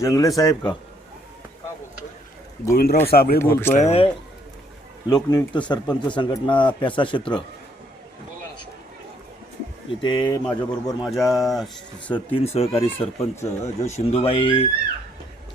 जंगले साहेब का? गोविंदराव साबळे बोलतोय लोकनियुक्त सरपंच संघटना प्यासा क्षेत्र. इथे माझ्याबरोबर माझ्या स तीन सहकारी सरपंच जो सिंधुबाई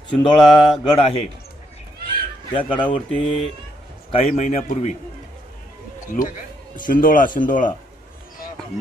शिंदोळा गड आहे त्या गडावरती काही महिन्यापूर्वी लो शिंदोळा शिंदोळा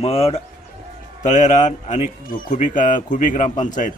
मड तळेरान आणि खुबी का खुबी ग्रामपंचायत.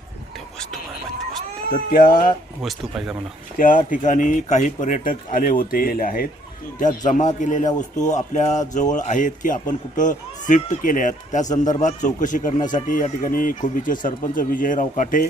तर त्या वस्तू पाहिजे मला त्या ठिकाणी काही पर्यटक आले होते आलेले आहेत. त्या जमा केलेल्या वस्तू आपल्या जवळ आहेत की आपण कुठं शिफ्ट केल्यात त्या संदर्भात चौकशी करण्यासाठी या ठिकाणी खुबीचे सरपंच विजयराव काठे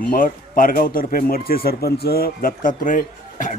मड पारगावतर्फे मडचे सरपंच दत्तात्रय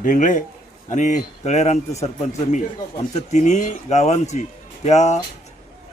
ढेंगळे आणि तळेरांचं सरपंच मी. आमचं तिन्ही गावांची त्या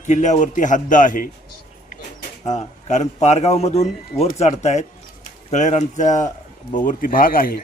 किल्ल्यावरती हद्द आहे. हां कारण पारगावमधून वर चढतायत तळेरांच्या वरती भाग आहे.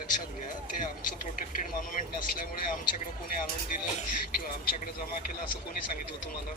लक्षात घ्या ते आमचं प्रोटेक्टेड मॉन्युमेंट नसल्यामुळे आमच्याकडे कोणी आणून दिलं किंवा आमच्याकडे जमा केलं असं कोणी सांगितलं तुम्हाला?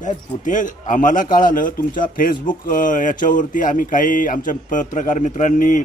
नाही ते आम्हाला कळालं. तुमच्या फेसबुक याच्यावरती आम्ही काही आमच्या पत्रकार मित्रांनी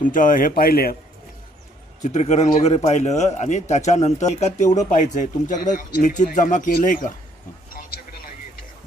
तुमच्या हे पाहिले चित्रीकरण वगैरे पाहिलं आणि त्याच्यानंतर एका तेवढं पाहायचं आहे तुमच्याकडं निश्चित जमा केलं आहे का?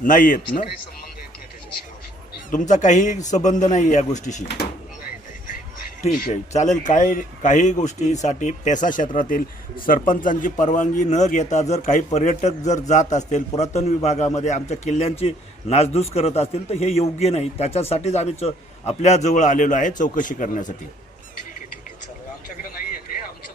नाही येत ना काही संबंध येत नाही त्याच्याशी? तुमचा काही संबंध नाही या गोष्टीशी? नाही नाही नाही ठीक आहे. चालेल काही काही गोष्टीसाठी पेसा क्षेत्रातील सरपंचांची परवानगी न घेता जर काही पर्यटक जर जात असतील पुरातन विभागामध्ये आमच्या किल्ल्यांची नासधूस करत असतील तर हे योग्य नाही. त्याच्यासाठीच आम्ही चौ आपल्या जवळ आलेलो आहे चौकशी करण्यासाठी. ठीक आहे ठीक आहे. चालेल. आमच्याकडे नाही येत आमचं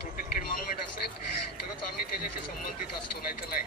प्रोटेक्टेड मॉन्युमेंट असेल तरच आम्ही त्याच्याशी संबंधित असतो नाही तर नाही.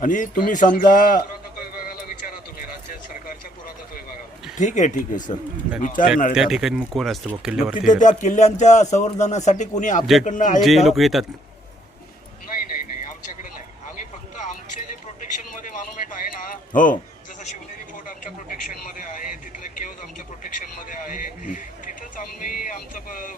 आणि तुम्ही समजा पुरातत्व विभागाला विचारा तुम्ही राज्य सरकारच्या पुरातत्व विभागाला ठीक आहे ठीक आहे सर. त्या विचारणार त्या आहे. ठिकाणी मग कोण असतं बघ मग किल्ल्यावरती? तिथे त्या किल्ल्यांच्या संवर्धनासाठी कोणी जे आपल्याकडनं आहे जे का? लोक येतात. नाही नाही नाही. आमच्याकडे नाही. आम्ही फक्त आमचे जे प्रोटेक्शनमध्ये मॉन्युमेंट आहे ना हो. जसं शिवनेरी फोर्ट आमच्या प्रोटेक्शनमध्ये आहे तिथले केव्ज आमच्या प्रोटेक्शनमध्ये आहे तिथंच आम्ही आमचं ब-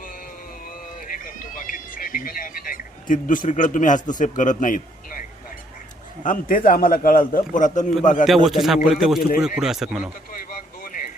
ब- हे करतो. बाकी दुसऱ्या ठिकाणी आम्ही नाही करत. ती दुसरीकडे तुम्ही हस्तक्षेप करत नाहीत. नाही नाही आम तेच आम्हाला कळालं पुरातन विभागात त्या वस्तू सापडल्या त्या वस्तू कुठे कुठे असतात म्हणा? पुरातत्व विभाग दोन आहे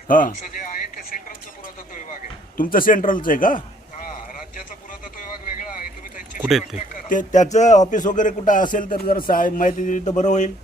हा. आमचं जे आहे ते सेंट्रलचं पुरातत्व विभाग आहे. तुमचं सेंट्रलचं आहे का? हा राज्याचा पुरातत्व विभाग वेगळा आहे. तुम्ही त्यांच्याशी कुठे आहेत ते? contact करा ते त्याचं ऑफिस वगैरे कुठं असेल तर जर साहेब माहिती दिली तर बरं होईल.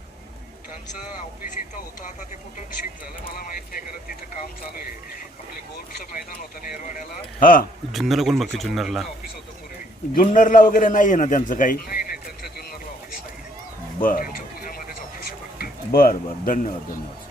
त्यांचं ऑफिस इथं होतं. आता ते कुठं शिफ्ट झालं मला माहीत नाही. कारण तिथं काम चालू आहे. आपले गोल्डचं मैदान होतं ना एरवाड्याला हा. जुन्नरला कोण बघते? जुन्नरला. ऑफिस होतं पूर्वी जुन्नरला वगैरे नाही आहे ना त्यांचं काही? नाही नाही. त्यांचं जुन्नरला ऑफिस नाही बर त्यांचं पुण्यामध्येच ऑफिस आहे फक्त. बर बर. धन्यवाद धन्यवाद.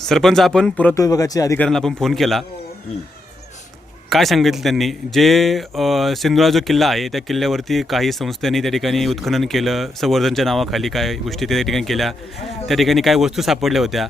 सरपंच आपण पुरातत्व विभागाच्या अधिकाऱ्यांना आपण फोन केला. काय सांगितलं त्यांनी? जे अ, सिंधुळा जो किल्ला आहे त्या किल्ल्यावरती काही संस्थांनी त्या ठिकाणी उत्खनन केलं संवर्धनच्या नावाखाली काय गोष्टी त्या ठिकाणी केल्या त्या ठिकाणी काय वस्तू सापडल्या होत्या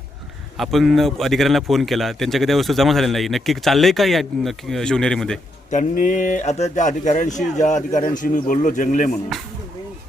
आपण अधिकाऱ्यांना फोन केला. त्यांच्याकडे त्या वस्तू जमा झालेल्या नाही. नक्की चाललंय का या नक्की शिवनेरीमध्ये? त्यांनी आता त्या अधिकाऱ्यांशी ज्या अधिकाऱ्यांशी मी बोललो जंगले म्हणून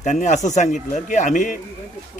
त्यांनी असं सांगितलं की आम्ही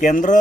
केंद्र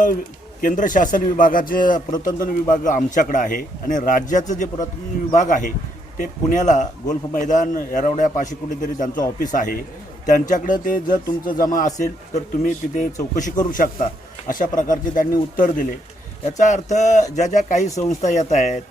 केंद्र शासन विभागाचे पुरातत्व विभाग आमच्याकडं आहे आणि राज्याचं जे पुरातत्व विभाग आहे ते पुण्याला गोल्फ मैदान येरवड्यापाशी कुठेतरी त्यांचं ऑफिस आहे. त्यांच्याकडं ते जर तुमचं जमा असेल तर तुम्ही तिथे चौकशी करू शकता अशा प्रकारचे त्यांनी उत्तर दिले. याचा अर्थ ज्या ज्या काही संस्था येत आहेत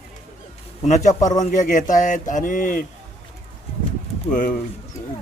कुणाच्या परवानग्या घेत आहेत आणि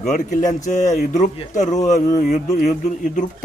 गड किल्ल्यांचे युद्रुप्त रु युद्ध- युद्ध-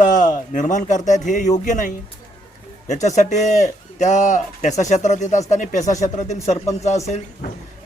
निर्माण करतायत हे योग्य नाही. याच्यासाठी त्या पेसा क्षेत्रात येत असताना पेसा क्षेत्रातील सरपंच असेल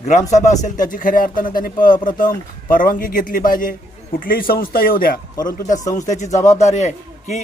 ग्रामसभा असेल त्याची खऱ्या अर्थानं त्यांनी प प्रथम परवानगी घेतली पाहिजे. कुठलीही संस्था येऊ द्या परंतु त्या संस्थेची जबाबदारी आहे की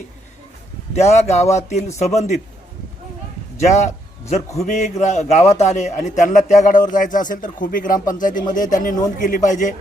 त्या गावातील संबंधित ज्या जर खुबी ग्रा गावात आले आणि त्यांना त्या गाड्यावर जायचं असेल तर खुबी ग्रामपंचायतीमध्ये त्यांनी नोंद केली पाहिजे.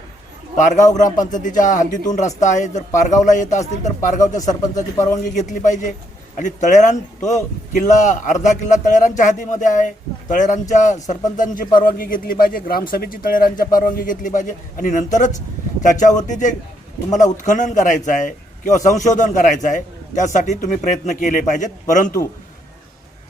पारगाव ग्रामपंचायतीच्या हद्दीतून रस्ता आहे जर पारगावला येत असतील तर पारगावच्या सरपंचाची परवानगी घेतली पाहिजे. आणि तळेरान तो किल्ला अर्धा किल्ला तळेरांच्या हातीमध्ये आहे. तळेरांच्या सरपंचांची परवानगी घेतली पाहिजे ग्रामसभेची तळेरांच्या परवानगी घेतली पाहिजे. आणि नंतरच त्याच्यावरती जे तुम्हाला उत्खनन करायचं आहे किंवा संशोधन करायचं आहे त्यासाठी तुम्ही प्रयत्न केले पाहिजेत. परंतु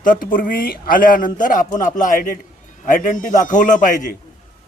तत्पूर्वी आल्यानंतर आपण आपला आयडेंट आयडेंटिटी दाखवलं पाहिजे.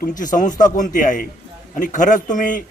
तुमची संस्था कोणती आहे? आणि खरंच तुम्ही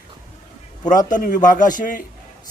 पुरातन विभागाशी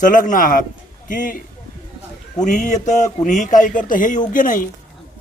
संलग्न आहात की कुणीही येतं कुणीही काय करतं हे योग्य नाही.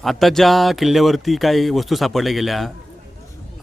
आता ज्या किल्ल्यावरती काही वस्तू सापडल्या गेल्या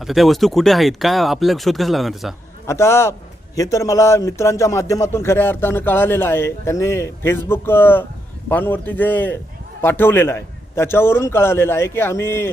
आता त्या वस्तू कुठे आहेत? काय आपल्या शोध कसा लागणार त्याचा? आता हे तर मला मित्रांच्या माध्यमातून खऱ्या अर्थानं कळालेलं आहे. त्यांनी फेसबुक पानवरती जे पाठवलेलं आहे त्याच्यावरून कळालेलं आहे की आम्ही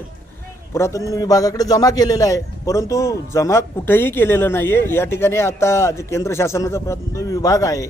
पुरातन विभागाकडे जमा केलेलं आहे. परंतु जमा कुठेही केलेलं नाही आहे या ठिकाणी आता जे केंद्र शासनाचा पुरातन विभाग आहे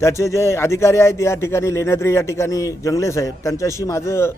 त्याचे जे अधिकारी आहेत या ठिकाणी लेण्याद्री या ठिकाणी जंगले साहेब त्यांच्याशी माझं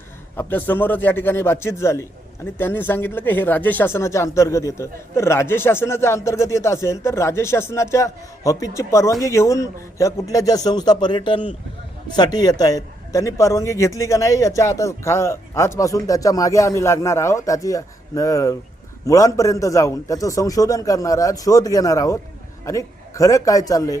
आपल्या समोरच या ठिकाणी बातचीत झाली. आणि त्यांनी सांगितलं की हे राज्य शासनाच्या अंतर्गत येतं. तर राज्य शासनाच्या अंतर्गत येत असेल तर राज्य शासनाच्या ऑफिसची परवानगी घेऊन ह्या कुठल्या ज्या संस्था पर्यटनसाठी येत आहेत त्यांनी परवानगी घेतली का नाही याच्या आता खा आजपासून त्याच्यामागे आम्ही लागणार आहोत. त्याची न- मुळांपर्यंत जाऊन त्याचं संशोधन करणार आहोत शोध घेणार आहोत. आणि खरं काय चाललं आहे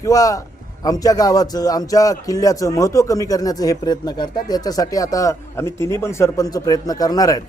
किंवा आमच्या गावाचं आमच्या किल्ल्याचं महत्त्व कमी करण्याचं हे प्रयत्न करतात. याच्यासाठी आता आम्ही तिन्ही पण सरपंच प्रयत्न करणार आहेत.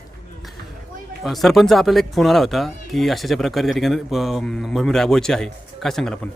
अ, सरपंच आपल्याला एक फोन आला होता की अशाच्या प्रकारे त्या ठिकाणी अ, मोहीम राबवायची आहे. काय सांगाल आपण?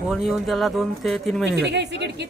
फोन येऊन त्याला दोन ते तीन महिने झाले.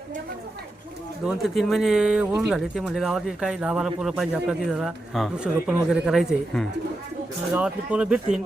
दोन ते तीन महिने होऊन झाले. ते म्हणले गावातली काही दहा बारा पोरं पाहिजे आपल्याला ती जरा हां. वृक्षारोपण वगैरे करायचे. गावातली पोरं भेटतील.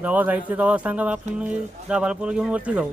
जेव्हा जायचे तेव्हा सांगा आपण दहा बारा पोरं घेऊन वरती जाऊ.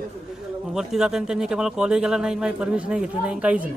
वरती जाताना त्यांनी काही मला कॉलेज गेला नाही माझी परमिशन नाही घेतली नाही काहीच नाही.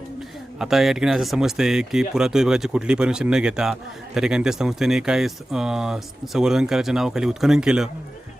आता या ठिकाणी असं समजतंय की पुरातत्व विभागाची कुठलीही परमिशन न घेता त्या ठिकाणी त्या संस्थेने काय अ, संवर्धन करायच्या नावाखाली उत्खनन केलं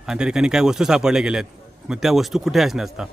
आणि त्या ठिकाणी काय वस्तू सापडल्या गेल्यात मग त्या वस्तू कुठे असणार असता?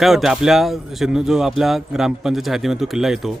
काय वाटतं आपल्या सिंधू जो आपल्या ग्रामपंचायतच्या हातीमध्ये तो किल्ला येतो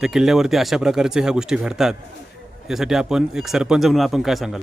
त्या किल्ल्यावरती अशा प्रकारच्या ह्या गोष्टी घडतात यासाठी आपण एक सरपंच म्हणून आपण काय सांगाल?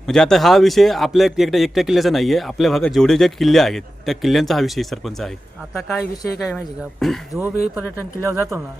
म्हणजे आता हा विषय आपल्या एकट्या एकट्या किल्ल्याचा नाही आहे आपल्या भागात जेवढे जे किल्ले आहेत त्या किल्ल्यांचा हा विषय सरपंच आहे. आता काय विषय काय माहिती का? जो बी पर्यटन किल्ल्यावर जातो ना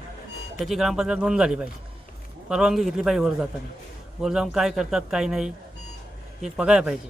त्याची ग्रामपंचायत नोंद झाली पाहिजे. परवानगी घेतली पाहिजे वर जाताना. वर जाऊन काय करतात काय नाही हे बघायला पाहिजे.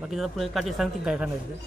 बाकी जरा पुढे काठी सांगतील काय सांगायचं ते.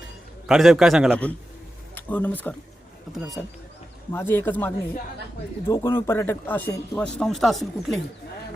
काळे साहेब काय सांगाल आपण? हो नमस्कार. पत्रकार साहेब माझी एकच मागणी आहे जो कोणी पर्यटक असेल किंवा संस्था असेल कुठलीही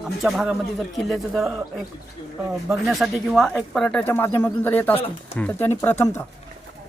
आमच्या भागामध्ये जर किल्ल्याचं जर एक बघण्यासाठी किंवा एक पर्यटकाच्या माध्यमातून जर येत असतील तर त्यांनी प्रथमतः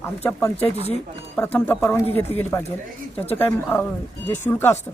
आमच्या पंचायतीची प्रथमतः परवानगी घेतली गेली पाहिजे. त्याचं काय जे शुल्क असतं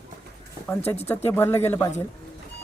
पंचायतीचं ते भरलं गेलं पाहिजे.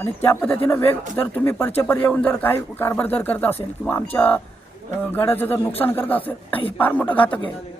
आणि त्या पद्धतीनं वेग जर तुम्ही परचेपर येऊन जर काही कारभार जर करत असेल किंवा आमच्या गडाचं जर नुकसान करत असेल हे फार मोठं घातक आहे.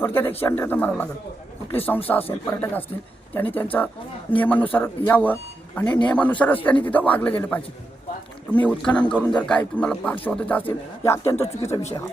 थोडक्यात एकशे अंडर म्हणावं लागेल. कुठली संस्था असेल पर्यटक असतील त्यांनी त्यांचं नियमानुसार यावं आणि नियमानुसारच त्यांनी तिथं वागलं गेलं पाहिजे. तुम्ही उत्खनन करून जर काय तुम्हाला पाठ शोधायचं असेल हे अत्यंत चुकीचा विषय हा.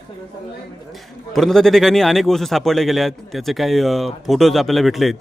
परंतु त्या ठिकाणी अनेक वस्तू सापडल्या गेल्या आहेत. त्याचे काही फोटोज आपल्याला भेटलेत.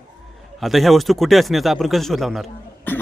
आता ह्या वस्तू कुठे असण्याचा आपण कसं शोध लावणार?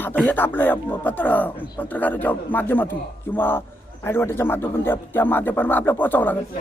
आता हेच आपलं पत्र पत्रकाराच्या माध्यमातून किंवा ॲडव्हर्टाईजच्या माध्यमातून त्या त्या माध्यमातून आपल्याला पोचावं लागेल.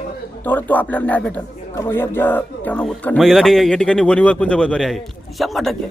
तर तो आपल्याला न्याय भेटेल. का हे जे त्यांना मग उत्खनन याला ठि- या ठिकाणी वन विभाग पण जबाबदारी आहे. शंभर टक्के.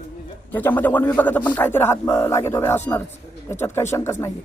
ज्याच्यामध्ये वन विभागाचा पण काहीतरी हात म- लागत वगैरे असणारच. त्याच्यात काही शंकाच नाही आहे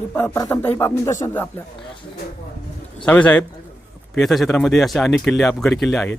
ही प प्रथमतः ही बाब निदर्शन आपल्या. सावे साहेब पेसा क्षेत्रामध्ये असे अनेक किल्ले अपगड किल्ले आहेत.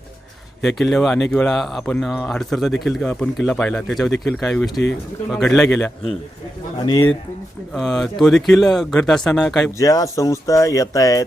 या किल्ल्यावर अनेक वेळा आपण हडसरचा देखील आपण किल्ला पाहिला. त्याच्यावर देखील काही गोष्टी घडल्या गेल्या. आणि तो देखील घडत असताना काही ज्या संस्था येत आहेत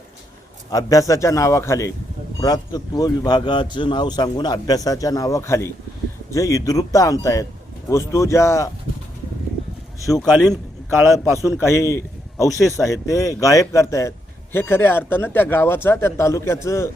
अभ्यासाच्या नावाखाली पुरातत्व विभागाचं नाव सांगून अभ्यासाच्या नावाखाली जे इद्रुपता आणतायत वस्तू ज्या शिवकालीन काळापासून काही अवशेष आहेत ते गायब करतायत हे खऱ्या अर्थानं त्या गावाचा त्या तालुक्याचं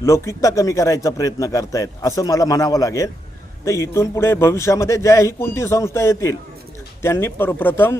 लौकिकता कमी करायचा प्रयत्न करतायत असं मला म्हणावं लागेल. तर इथून पुढे भविष्यामध्ये ज्याही कोणती संस्था येतील त्यांनी पर प्रथम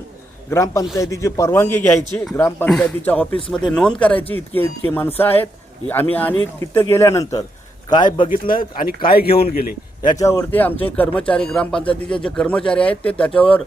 ग्रामपंचायतीची परवानगी घ्यायची. ग्रामपंचायतीच्या ऑफिसमध्ये नोंद करायची इतके इतके माणसं आहेत. आम्ही आणि तिथं गेल्यानंतर काय बघितलं आणि काय घेऊन गेले याच्यावरती आमचे कर्मचारी ग्रामपंचायतीचे जे कर्मचारी आहेत ते त्याच्यावर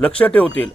लक्ष ठेवतील.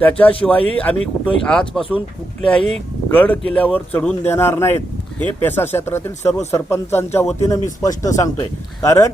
त्याच्याशिवायही आम्ही कुठंही आजपासून कुठल्याही गड किल्ल्यावर चढून देणार नाहीत. हे पेसा क्षेत्रातील सर्व सरपंचांच्या वतीनं मी स्पष्ट सांगतोय. कारण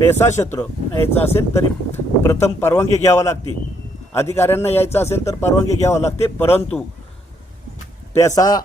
पेसा क्षेत्र यायचं असेल तरी प्रथम परवानगी घ्यावी लागते. अधिकाऱ्यांना यायचं असेल तर परवानगी घ्यावी लागते. परंतु पेसा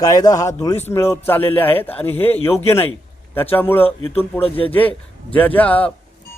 कायदा हा धुळीस मिळवत चाललेले आहेत आणि हे योग्य नाही. त्याच्यामुळं इथून पुढं जे जे ज्या ज्या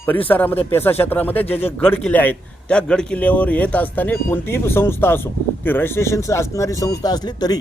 परिसरामध्ये पेसा क्षेत्रामध्ये जे जे गड किल्ले आहेत त्या गड किल्ल्यावर येत असताना कोणतीही संस्था असो ती रजिस्ट्रेशन असणारी संस्था असली तरी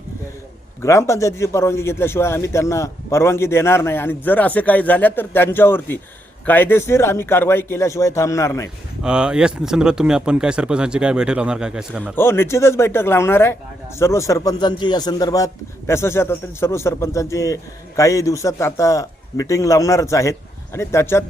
ग्रामपंचायतीची परवानगी घेतल्याशिवाय आम्ही त्यांना परवानगी देणार नाही. आणि जर असे काही झाल्या तर त्यांच्यावरती कायदेशीर आम्ही कारवाई केल्याशिवाय थांबणार नाही. अ, या संदर्भात तुम्ही आपण काय सरपंचांची काय बैठक लावणार काय कसं करणार? हो निश्चितच बैठक लावणार आहे. सर्व सरपंचांची या संदर्भात पेसाशातातील सर्व सरपंचांची काही दिवसात आता मिटिंग लावणारच आहेत. आणि त्याच्यात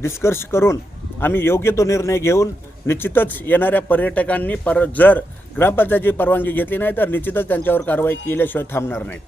डिस्कर्स करून आम्ही योग्य तो निर्णय घेऊन निश्चितच येणाऱ्या पर्यटकांनी पर जर ग्रामपंचायतीची परवानगी घेतली नाही तर निश्चितच त्यांच्यावर कारवाई केल्याशिवाय थांबणार नाहीत.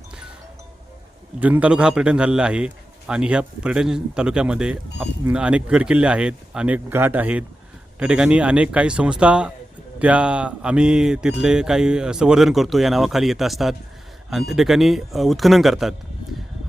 जुन्नर तालुका हा पर्यटन झालेला आहे आणि ह्या पर्यटन तालुक्यामध्ये आप- अनेक गडकिल्ले आहेत अनेक घाट आहेत. त्या ठिकाणी अनेक काही संस्था त्या आम्ही तिथले काही संवर्धन करतो या नावाखाली येत असतात आणि त्या ठिकाणी अ, उत्खनन करतात.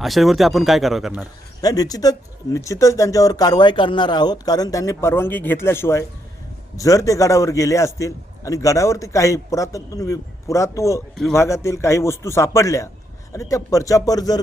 अशांवरती आपण काय कारवाई करणार? नाही निश्चितच निश्चितच त्यांच्यावर कारवाई करणार आहोत कारण त्यांनी परवानगी घेतल्याशिवाय जर ते गडावर गेले असतील आणि गडावरती काही पुरातन वि पुरातत्व विभागातील काही वस्तू सापडल्या आणि त्या परचापर जर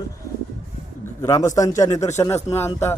ग्रामस्थांच्या निदर्शनास न आणता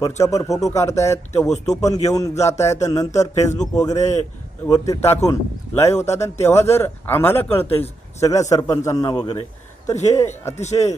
परच्यापर फोटो काढतायत त्या वस्तू पण घेऊन जात आहेत आणि नंतर फेसबुक वगैरे वरती टाकून लाईव्ह होतात आणि तेव्हा जर आम्हाला कळतं आहे सगळ्या सरपंचांना वगैरे तर हे अतिशय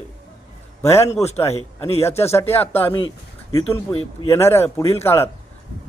भयान गोष्ट आहे. आणि याच्यासाठी आता आम्ही इथून येणाऱ्या पुढील काळात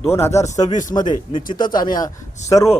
दोन हजार सव्वीसमध्ये निश्चितच आम्ही सर्व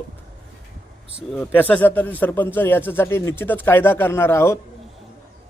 पेसाशातातील सरपंच याच्यासाठी निश्चितच कायदा करणार आहोत.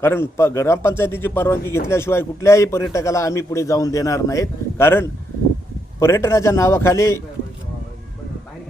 कारण प ग्रामपंचायतीची परवानगी घेतल्याशिवाय कुठल्याही पर्यटकाला आम्ही पुढे जाऊन देणार नाहीत. कारण पर्यटनाच्या नावाखाली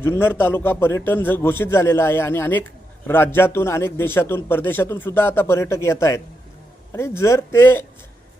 जुन्नर तालुका पर्यटन घोषित झालेला आहे आणि अनेक राज्यातून अनेक देशातून परदेशातून सुद्धा आता पर्यटक येत आहेत. आणि जर ते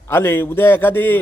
आले उद्या एखादी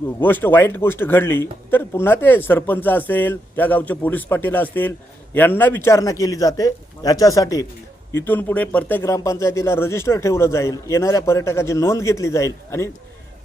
गोष्ट वाईट गोष्ट घडली तर पुन्हा ते सरपंच असेल त्या गावचे पोलीस पाटील असतील यांना विचारणा केली जाते. याच्यासाठी इथून पुढे प्रत्येक ग्रामपंचायतीला रजिस्टर ठेवलं जाईल येणाऱ्या पर्यटकाची नोंद घेतली जाईल आणि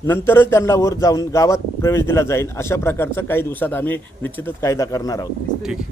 नंतरच त्यांना वर जाऊन गावात प्रवेश दिला जाईल. अशा प्रकारचा काही दिवसात आम्ही निश्चितच कायदा करणार आहोत. ठीक